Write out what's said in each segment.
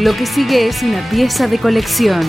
Lo que sigue es una pieza de colección.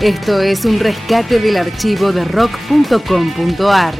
Esto es un rescate del archivo de rock.com.ar.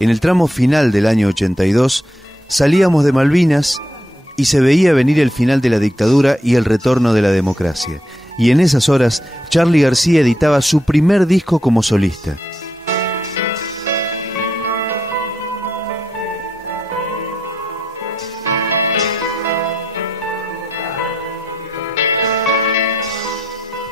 En el tramo final del año 82 salíamos de Malvinas y se veía venir el final de la dictadura y el retorno de la democracia. Y en esas horas Charlie García editaba su primer disco como solista.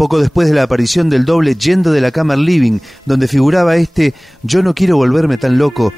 Poco después de la aparición del doble Yendo de la Cama Living, donde figuraba este Yo no quiero volverme tan loco,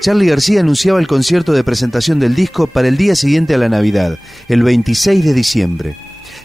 Charlie García anunciaba el concierto de presentación del disco para el día siguiente a la Navidad, el 26 de diciembre.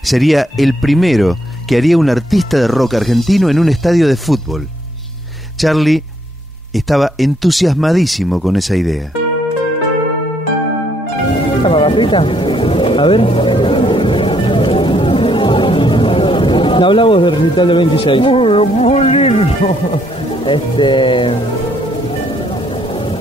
Sería el primero que haría un artista de rock argentino en un estadio de fútbol. Charlie estaba entusiasmadísimo con esa idea. A ver. Habla vos del recital del 26. Muy, muy lindo. Este.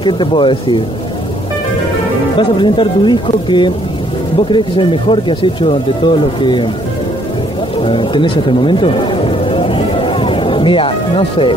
¿Qué te puedo decir? Vas a presentar tu disco que vos crees que es el mejor que has hecho de todo lo que eh, tenés hasta el momento. Mira, no sé,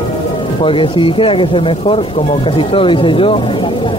porque si dijera que es el mejor, como casi todo lo hice yo,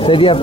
sería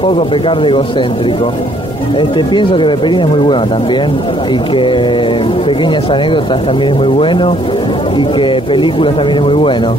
poco pecar de egocéntrico. Este, pienso que Peperina es muy bueno también y que Pequeñas Anécdotas también es muy bueno y que Películas también es muy bueno.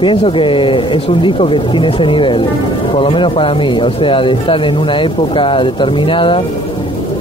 Pienso que es un disco que tiene ese nivel, por lo menos para mí, o sea, de estar en una época determinada,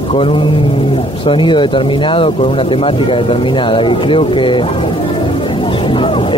con un sonido determinado, con una temática determinada, y creo que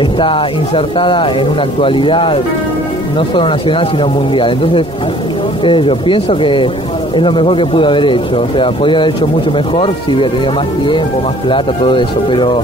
está insertada en una actualidad no solo nacional sino mundial. Entonces, yo pienso que es lo mejor que pude haber hecho. O sea, podría haber hecho mucho mejor si hubiera tenido más tiempo, más plata, todo eso, pero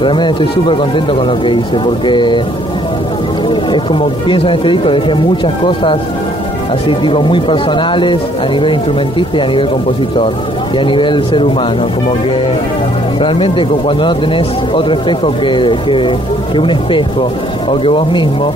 realmente estoy súper contento con lo que hice porque es como pienso en este disco, dejé muchas cosas así tipo muy personales a nivel instrumentista y a nivel compositor y a nivel ser humano, como que realmente cuando no tenés otro espejo que, un espejo o que vos mismo,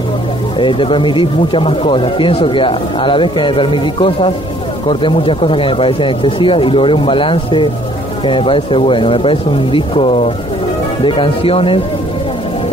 eh, te permitís muchas más cosas. Pienso que a, a la vez que me permití cosas, corté muchas cosas que me parecen excesivas y logré un balance que me parece bueno. Me parece un disco de canciones,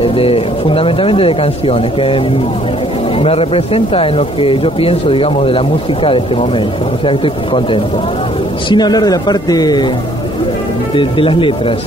eh, de, fundamentalmente de canciones, que me representa en lo que yo pienso, digamos, de la música de este momento. O sea, estoy contento. Sin hablar de la parte de, las letras,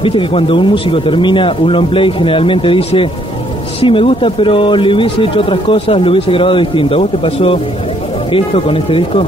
viste que cuando un músico termina un long play generalmente dice, sí me gusta, pero le hubiese hecho otras cosas, lo hubiese grabado distinto. ¿A vos te pasó esto con este disco?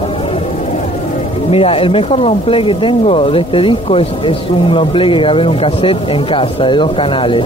Mira, el mejor long play que tengo de este disco es, un long play que grabé en un cassette en casa, de dos canales.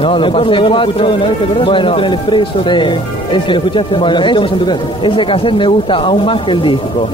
¿no? Lo pasé cuatro. Una vez, bueno, en el expreso, ese, que lo escuchaste, bueno, lo escuchamos en tu casa. Ese cassette me gusta aún más que el disco.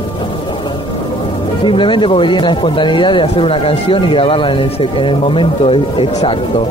Simplemente porque tiene la espontaneidad de hacer una canción y grabarla en el, en el momento e, exacto.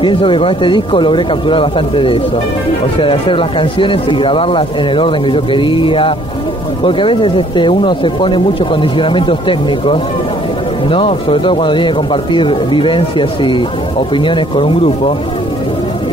Pienso que con este disco logré capturar bastante de eso. O sea, de hacer las canciones y grabarlas en el orden que yo quería, porque a veces este, uno se pone muchos condicionamientos técnicos, ¿no? Sobre todo cuando tiene que compartir vivencias y opiniones con un grupo.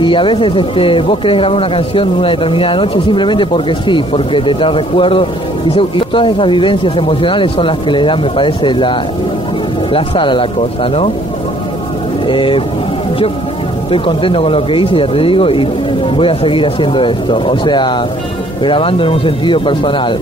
Y a veces este, vos querés grabar una canción una determinada noche simplemente porque sí, porque te trae recuerdo. Y, todas esas vivencias emocionales son las que le dan, me parece, la, la sal a la cosa, ¿no? Eh, yo estoy contento con lo que hice, ya te digo, y voy a seguir haciendo esto. O sea, grabando en un sentido personal.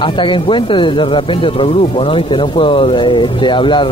Hasta que encuentre de repente otro grupo, ¿no? ¿Viste? No puedo este, hablar,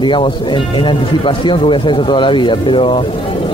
digamos, en, anticipación que voy a hacer eso toda la vida, pero,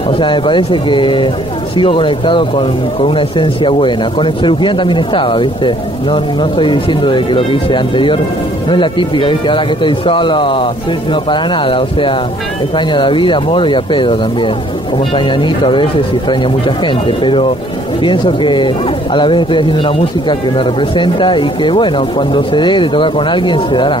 o sea, me parece que sigo conectado con, una esencia buena. Con el Cherufián también estaba, ¿viste? No, no estoy diciendo de que lo que hice anterior no es la típica, ¿viste? Ahora que estoy solo, no para nada, o sea, extraño a David, a Moro y a Pedro también. Como extraño a Anito a veces y extraño a mucha gente, pero pienso que a la vez estoy haciendo una música que me representa y que bueno, cuando se dé de tocar con alguien se dará.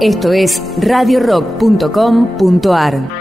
Esto es radiorock.com.ar.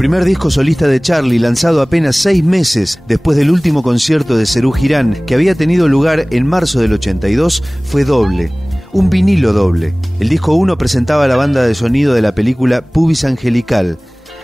primer disco solista de Charlie, lanzado apenas seis meses después del último concierto de Cerú Girán, que había tenido lugar en marzo del 82, fue doble. Un vinilo doble. El disco 1 presentaba la banda de sonido de la película Pubis Angelical.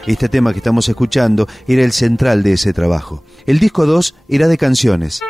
Este tema que estamos escuchando era el central de ese trabajo. El disco 2 era de canciones.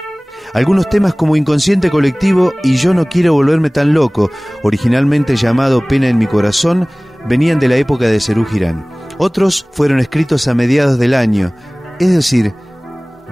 Algunos temas como Inconsciente Colectivo y Yo no quiero volverme tan loco, originalmente llamado Pena en mi corazón, venían de la época de Cerú Girán. Otros fueron escritos a mediados del año, es decir,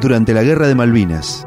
durante la Guerra de Malvinas.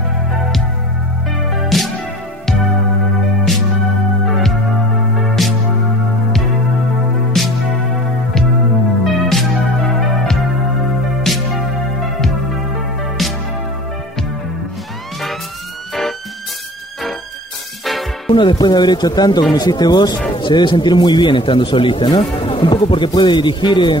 Uno después de haber hecho tanto como hiciste vos, se debe sentir muy bien estando solista, ¿no? Un poco porque puede dirigir, eh,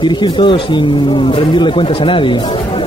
dirigir todo sin rendirle cuentas a nadie.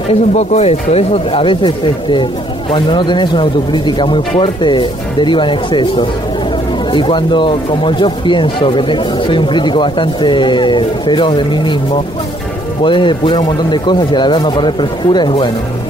Es un poco esto, eso a veces este, cuando no tenés una autocrítica muy fuerte deriva en excesos. Y cuando, como yo pienso que soy un crítico bastante feroz de mí mismo, podés depurar un montón de cosas y a la vez no perder frescura es bueno.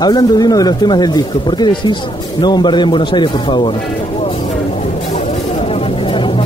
Hablando de uno de los temas del disco, ¿por qué decís no bombardeen Buenos Aires, por favor?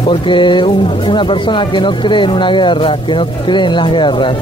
Porque una persona que no cree en una guerra, que no cree en las guerras,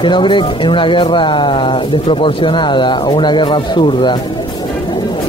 que no cree en una guerra desproporcionada o una guerra absurda,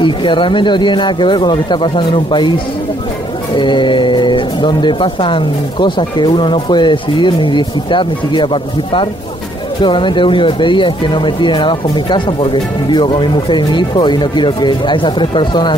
y que realmente no tiene nada que ver con lo que está pasando en un país eh, donde pasan cosas que uno no puede decidir ni visitar, ni siquiera participar, yo realmente lo único que pedía es que no me tiren abajo en mi casa porque vivo con mi mujer y mi hijo y no quiero que a esas tres personas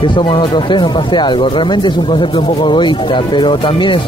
que somos nosotros tres nos pase algo. Realmente es un concepto un poco egoísta, pero también es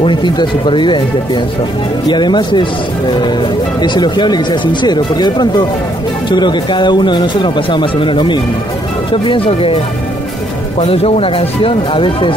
un instinto de supervivencia, pienso. Y además es, eh, es elogiable que sea sincero, porque de pronto yo creo que cada uno de nosotros nos pasaba más o menos lo mismo. Yo pienso que cuando yo hago una canción, a veces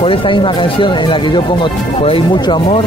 por esta misma canción en la que yo pongo por ahí mucho amor,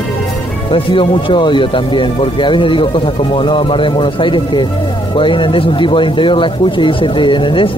recibo mucho odio también, porque a veces digo cosas como no mar de Buenos Aires que por ahí en un tipo del interior la escucha y dice, ¿te entendés?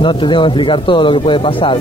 No te tengo que explicar todo lo que puede pasar.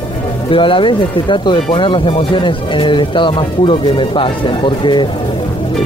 Pero a la vez es que trato de poner las emociones en el estado más puro que me pasen, porque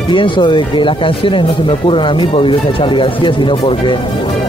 pienso de que las canciones no se me ocurren a mí porque yo soy Charlie García, sino porque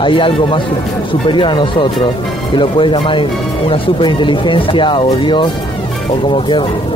hay algo más superior a nosotros, que lo puedes llamar una superinteligencia o Dios, o como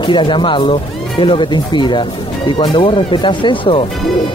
quieras llamarlo, que es lo que te inspira. Y cuando vos respetás eso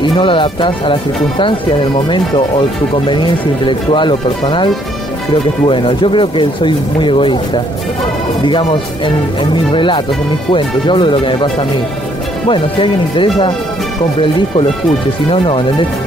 y no lo adaptás a las circunstancias del momento o tu conveniencia intelectual o personal, creo que es bueno. Yo creo que soy muy egoísta, digamos, en, mis relatos, en mis cuentos, yo hablo de lo que me pasa a mí. Bueno, si a alguien le interesa, compre el disco, lo escuche, si no, no,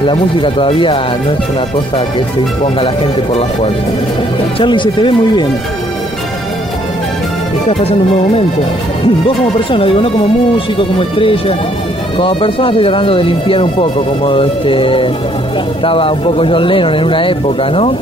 La música todavía no es una cosa que se imponga a la gente por la fuerza. Charlie, se te ve muy bien estás pasando un buen momento. Vos como persona, digo, no como músico, como estrella. Como persona estoy tratando de limpiar un poco, como este, estaba un poco John Lennon en una época, ¿no?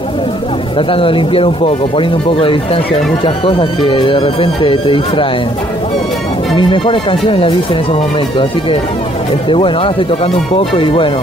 Tratando de limpiar un poco, poniendo un poco de distancia de muchas cosas que de repente te distraen. Mis mejores canciones las hice en esos momentos, así que este, bueno, ahora estoy tocando un poco y bueno,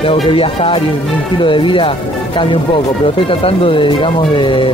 tengo que viajar y mi estilo de vida cambia un poco, pero estoy tratando de, digamos, de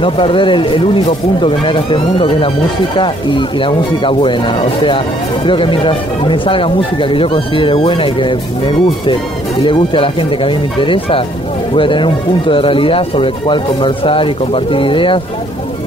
no perder el, único punto que me da este mundo, que es la música y, la música buena. O sea, creo que mientras me salga música que yo considere buena y que me guste y le guste a la gente que a mí me interesa, voy a tener un punto de realidad sobre el cual conversar y compartir ideas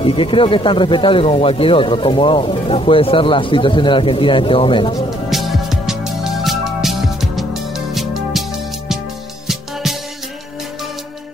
y que creo que es tan respetable como cualquier otro, como puede ser la situación de la Argentina en este momento.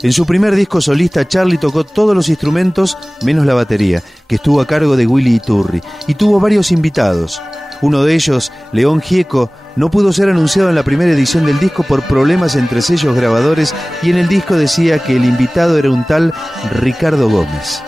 En su primer disco solista, Charlie tocó todos los instrumentos menos la batería, que estuvo a cargo de Willy Iturri, y tuvo varios invitados. Uno de ellos, León Gieco, no pudo ser anunciado en la primera edición del disco por problemas entre sellos grabadores y en el disco decía que el invitado era un tal Ricardo Gómez.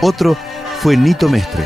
Otro fue Nito Mestre.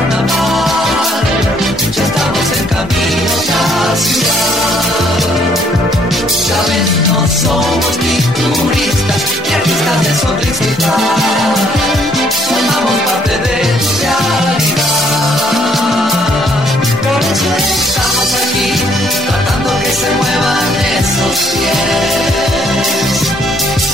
somos ni soul.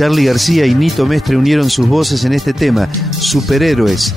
Charlie García y Nito Mestre unieron sus voces en este tema, Superhéroes,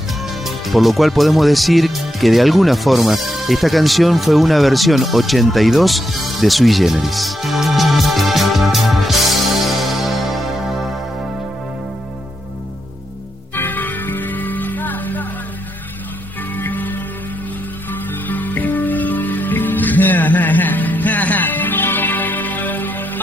por lo cual podemos decir que de alguna forma esta canción fue una versión 82 de Sui Generis.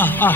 Ah, ah.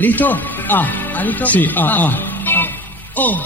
¿Listo? Ah. ¿Ah, listo? Sí, ah, ah. Un,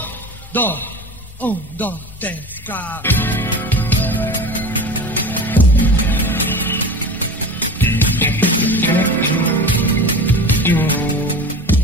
dos, un, dos, tres, cuatro.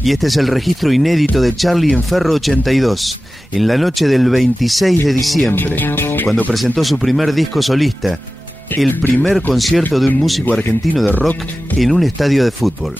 Y este es el registro inédito de Charlie en Ferro 82, en la noche del 26 de diciembre, cuando presentó su primer disco solista, el primer concierto de un músico argentino de rock en un estadio de fútbol.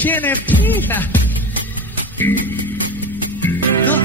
Tiene prisa. No,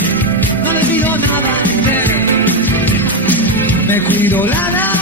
no le pido nada. Me cuido la nariz.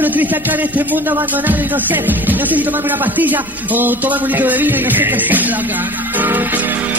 Solo triste acá en este mundo abandonado y no sé, no sé si tomarme una pastilla o tomarme un litro de vino y no sé qué hacer acá.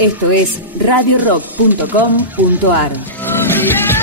Esto es radiorock.com.ar.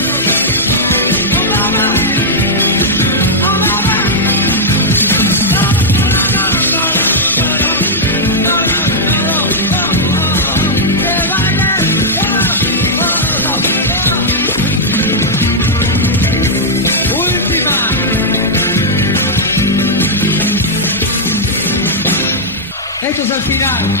El final.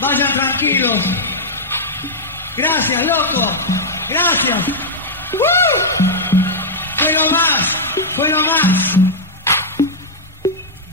Vayan tranquilos. Gracias, loco. Gracias. ¡Uh! Fue lo más. Fue lo más.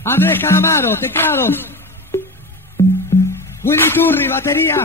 Andrés Calamaro, teclados. Willy Turri, batería.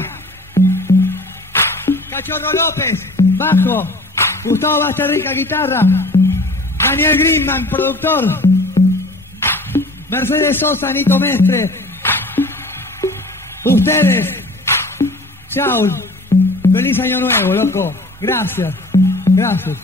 Cachorro López, bajo. Gustavo Basterrica, guitarra. Daniel Greenman, productor. Mercedes Sosa, Nico Mestre. Ustedes. Chao. Feliz año nuevo, loco. Gracias. Gracias.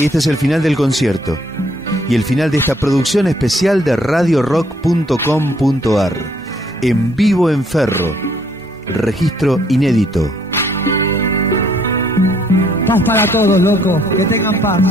Este es el final del concierto y el final de esta producción especial de radiorock.com.ar. En vivo en Ferro. Registro inédito. Paz para todos, loco. Que tengan paz.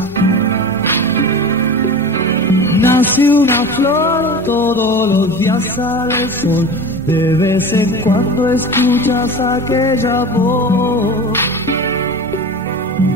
Nace una flor, todos los días sale el sol. De vez en cuando escuchas aquella voz.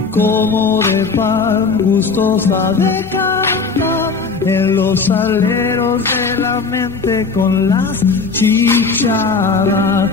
Como de pan gustosa de cantar en los aleros de la mente con las chichadas.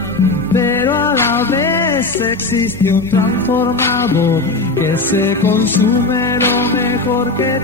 Pero a la vez existe un transformador que se consume lo mejor que.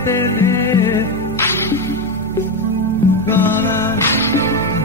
Cada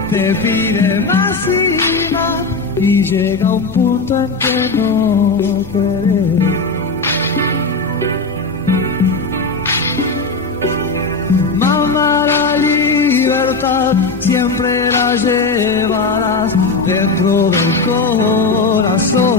te pide más y más y llega un punto en que no querés. Siempre la llevarás dentro del corazón.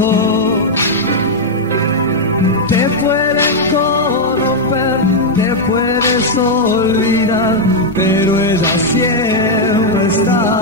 Te pueden corromper, te puedes olvidar, pero ella siempre está.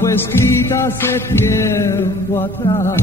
Fue escrita hace tiempo atrás.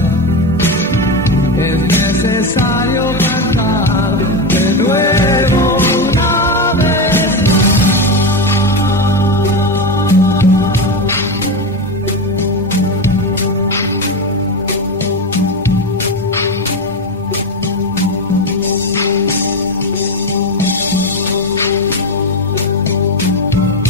Es necesario cantar de nuevo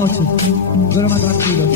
noches. Duerma tranquilo.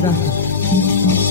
Gracias.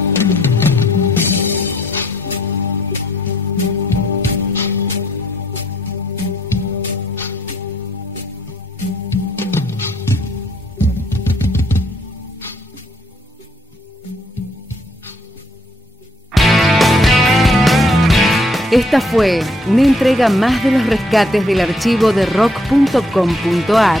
Esta fue una entrega más de los rescates del archivo de rock.com.ar.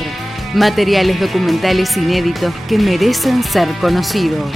Materiales documentales inéditos que merecen ser conocidos.